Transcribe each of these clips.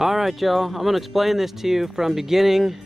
All right, Joe, I'm gonna explain this to you from beginning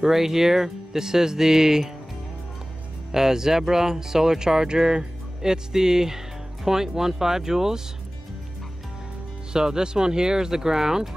right here. This is the uh, Zareba solar charger. It's the 0.15 joules. So this one here is the ground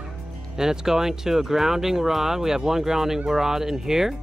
and it's going to a grounding rod. We have one grounding rod in here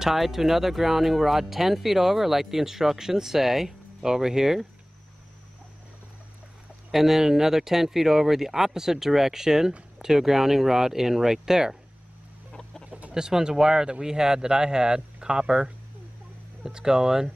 tied to another grounding rod 10 feet over like the instructions say over here and then another 10 feet over the opposite direction to a grounding rod in right there. This one's a wire that we had, that I had, copper, that's going.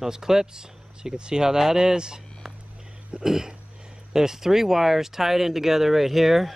Those clips, so you can see how that is. There's three wires tied in together right here.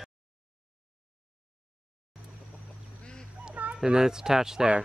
And then it's attached there.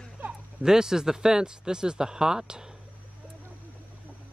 This is the fence, this is the hot.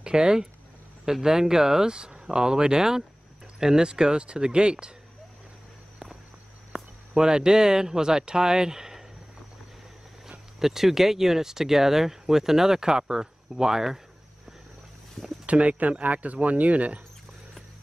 Okay, it then goes all the way down and this goes to the gate. What I did was I tied the two gate units together with another copper wire to make them act as one unit.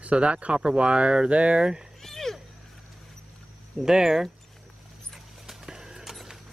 So that copper wire there, there,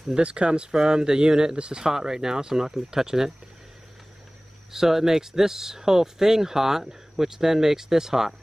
this comes from the unit, this is hot right now so I'm not going to be touching it. So it makes this whole thing hot which then makes this hot.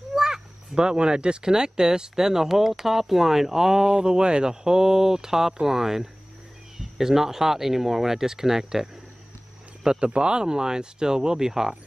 What? But when I disconnect this, then the whole top line, all the way, the whole top line is not hot anymore when I disconnect it. But the bottom line still will be hot.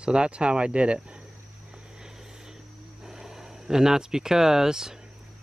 So that's how I did it. And that's because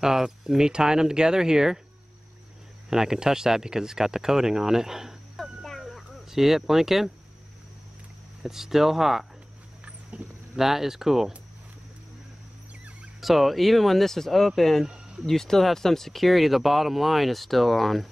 of me tying them together here. And I can touch that because it's got the coating on it. See it blinking? It's still hot. That is cool. So even when this is open, you still have some security. The bottom line is still on.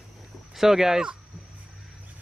So guys,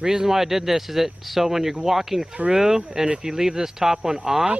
reason why I did this is that so when you're walking through and if you leave this top one off,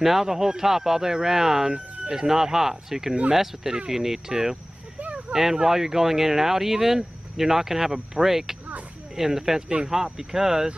now the whole top all the way around is not hot. So you can mess with it if you need to. And while you're going in and out even, you're not gonna have a break in the fence being hot because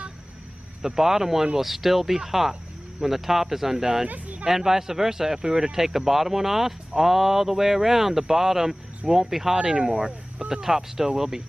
the bottom one will still be hot when the top is undone. And vice versa if we were to take the bottom one off all the way around the bottom won't be hot anymore but the top still will be.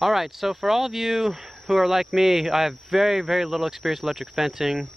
All right so for all of you who are like me I have very very little experience with electric fencing.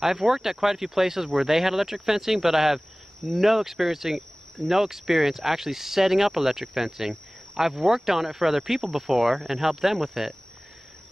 I've worked at quite a few places where they had electric fencing but I have no experiencing no experience actually setting up electric fencing I've worked on it for other people before and helped them with it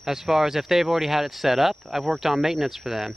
as far as if they've already had it set up. I've worked on maintenance for them.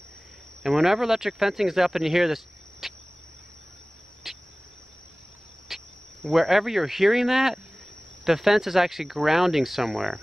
And whenever electric fencing is up and you hear this, wherever you're hearing that, the fence is actually grounding somewhere.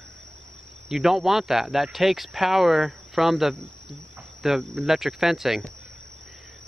You don't want that. That takes power from the, the electric fencing.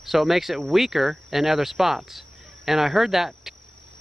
So it makes it weaker in other spots. And I heard that,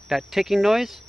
that ticking noise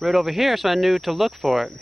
right over here, so I knew to look for it.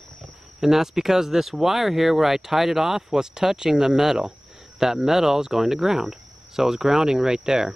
And that's because this wire here where I tied it off was touching the metal. That metal is going to ground. So it was grounding right there.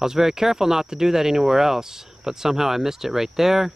I was very careful not to do that anywhere else, but somehow I missed it right there.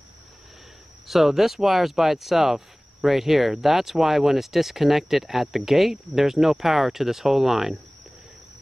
So this wire's by itself right here. That's why when it's disconnected at the gate, there's no power to this whole line.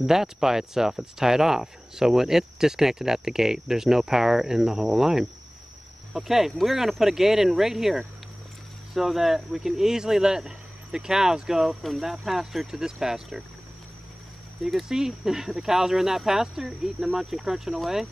That's by itself, it's tied off. So when it's disconnected at the gate, there's no power in the whole line. Okay, we're gonna put a gate in right here so that we can easily let the cows go from that pasture to this pasture. You can see the cows are in that pasture, eating and crunching away.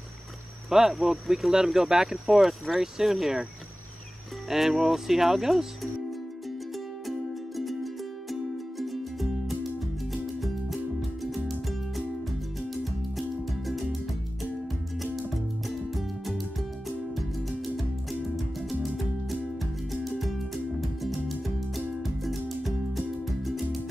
But we'll, we can let them go back and forth very soon here. And we'll see how it goes.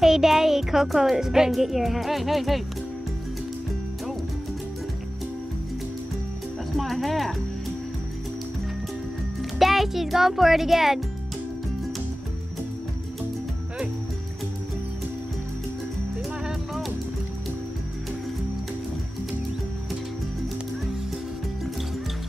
Hey, Daddy, Coco is gonna Hey. get your hat. Hey, hey, hey. Oh. That's my hat. Daddy, she's going for it again. Hey. Leave my hat alone.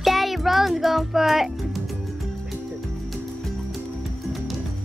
Daddy, Rowan's going for it.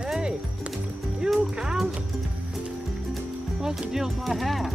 Hey, you cows? What's the deal with my hat?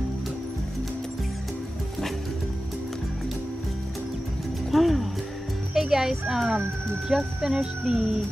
Hey guys, um, we just finished the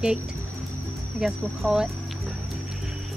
gate, I guess we'll call it.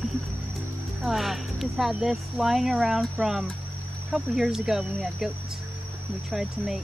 uh, just had this lying around from a couple years ago when we had goats. We tried to make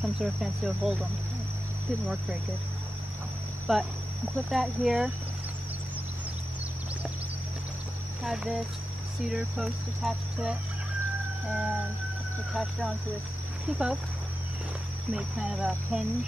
some sort of fence to hold them. It didn't work very good. But put that here. Had this cedar post attached to it and attached it onto this T-post made kind of a hinge.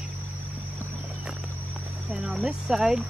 And on this side,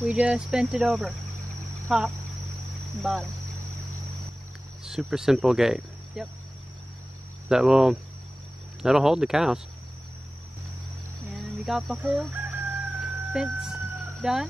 we just bent it over, top and bottom. Super simple gate. Yep. That will, that'll hold the cows. And we got the whole fence done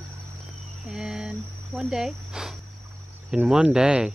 in one day. In one day.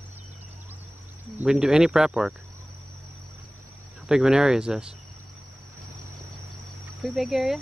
We didn't do any prep work. How big of an area is this? Pretty big area.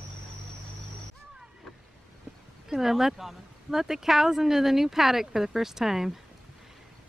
Gonna let let the cows into the new paddock for the first time.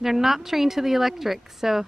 They're not trained to the electric, so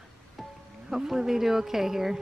hopefully they do okay here.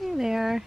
Here they are.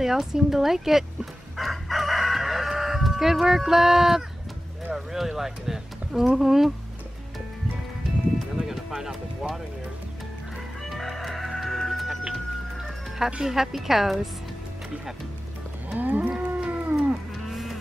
They all seem to like it. Good work, love. They are really liking it. Mm-hmm. Then they're gonna find out there's water here. They're gonna be Happy, happy cows. happy. Be happy.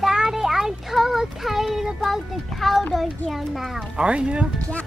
Daddy, I'm so excited about the powder here now. Are you? Yeah.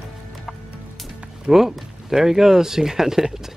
Whoop! There he goes. He got it.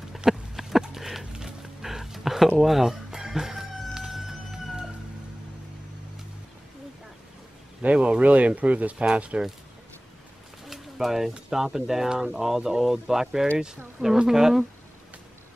oh wow. Really improve this pasture by stomping down all the old blackberries that were cut. Mhm.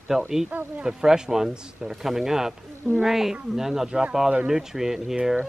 They'll eat the fresh ones that are coming up, Right. and then they'll drop all their nutrient here,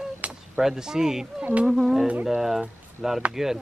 spread the seed, Mm-hmm. and uh, that'll be good.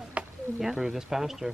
Yep. Improve this pasture.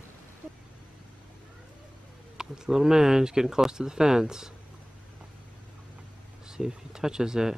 This little man He's getting close to the fence. See if he touches it.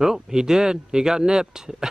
Oh, he did. He got nipped.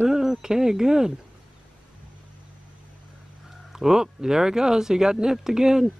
okay, good. Oh, there he goes. He got nipped again.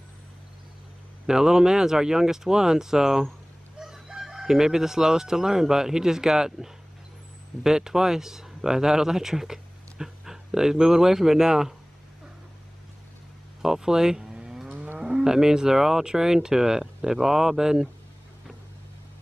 Now, little man's our youngest one, so he may be the slowest to learn, but he just got bit twice by that electric. He's moving away from it now. Hopefully, that means they're all trained to it. They've all been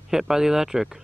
hit by the electric.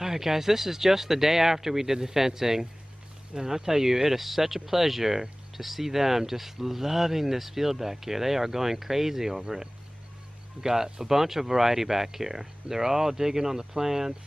Alright guys, this is just the day after we did the fencing. And I tell you, it is such a pleasure to see them just loving this field back here. They are going crazy over it. We've got a bunch of variety back here. They're all digging on the plants,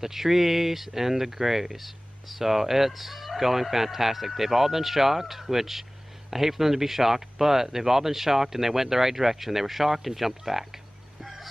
the trees, and the grays. So it's going fantastic. They've all been shocked, which I hate for them to be shocked, but they've all been shocked and they went the right direction. They were shocked and jumped back.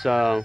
So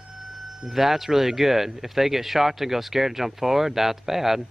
that's really good. If they get shocked and go scared and jump forward, that's bad.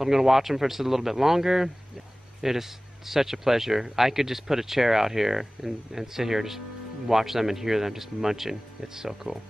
I'm going to watch them for just a little bit longer. It is such a pleasure. I could just put a chair out here and, and sit here, and just watch them and hear them just munching. It's so cool.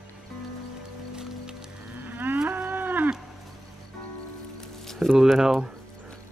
Lil,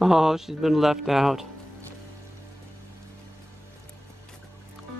Oh, she's been left out.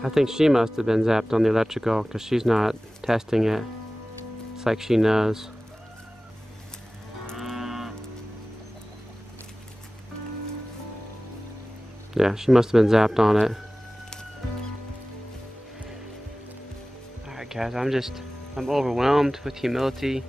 I think she must have been zapped on the electrical because she's not testing it. It's like she knows. Yeah, she must have been zapped on it. Alright guys, I'm just, I'm overwhelmed with humility.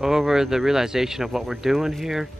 Over the realization of what we're doing here.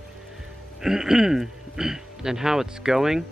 and how it's going.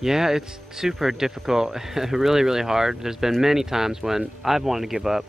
Yeah, it's super difficult, really, really hard. There's been many times when I've wanted to give up.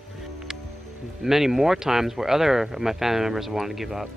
Many more times where other of my family members have wanted to give up.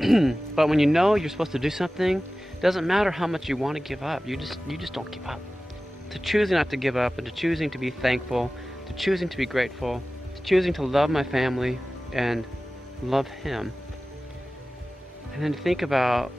but when you know you're supposed to do something, it doesn't matter how much you want to give up. You just you just don't give up. To choosing not to give up and to choosing to be thankful, to choosing to be grateful, to choosing to love my family and love him. And then to think about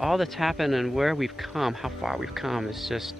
all that's happened and where we've come, how far we've come. It's just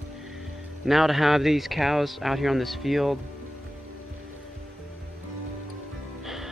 now to have these cows out here on this field.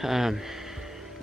Um,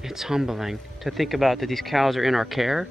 it's humbling to think about that these cows are in our care.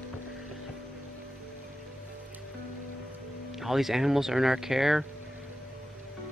All these animals are in our care.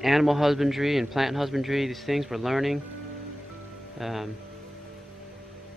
Animal husbandry and plant husbandry, these things we're learning. Um,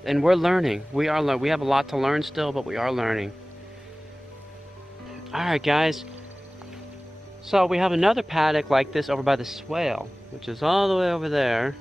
and we're learning. We are le we have a lot to learn still, but we are learning. Alright guys. So we have another paddock like this over by the swale, which is all the way over there,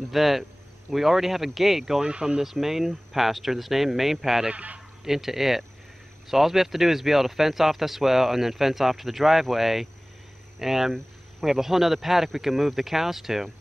that we already have a gate going from this main pasture, this main, main paddock, into it. So all we have to do is be able to fence off the swale and then fence off to the driveway. And we have a whole nother paddock we can move the cows to.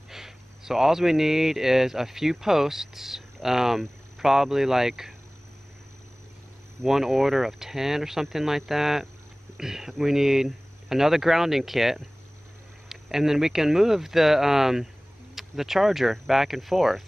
So all we need is a few posts, um, probably like one order of 10 or something like that. we need another grounding kit. And then we can move the, um, the charger back and forth.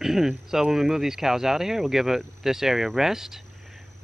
so when we move these cows out of here, we'll give it this area rest.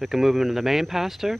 We can move them into the main pasture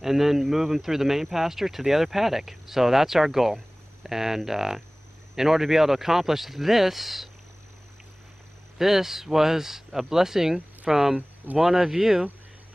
and then move them through the main pasture to the other paddock. So that's our goal. And uh, in order to be able to accomplish this, this was a blessing from one of you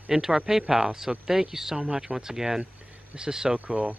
into our PayPal. So thank you so much once again. This is so cool.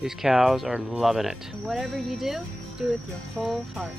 These cows are loving it. Whatever you do, do it with your whole heart.